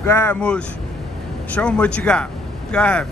Go ahead, Moose. Show them what you got. Go ahead.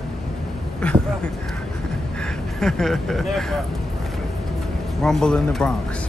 Rumble in the Bronx.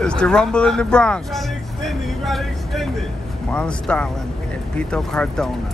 it's the Rumble in the Bronx. You gotta extend it. You gotta extend it. Marlon Starling and Pito Cardona.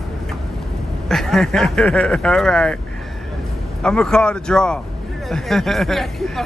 All right. I'm to call it a draw. keep my,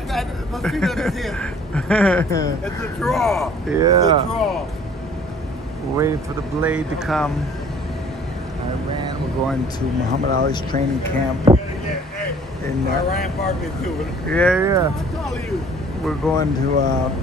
fat- my feet on his hip. It's a draw. Yeah. It's a draw. Waiting for the blade to come. Iran, we're going to Muhammad Ali's training camp. Yeah, yeah. In, uh, Iran too. yeah, yeah. What's all of you? We're going to uh,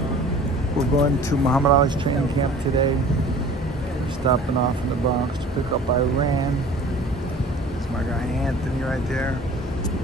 we're going to Muhammad Ali's training camp today. We're Stopping off in the Bronx to pick up Iran. It's my guy Anthony right there.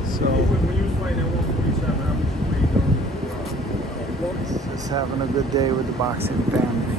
So When you was fighting at 147, how much you weighed on? just having a good day with the boxing family.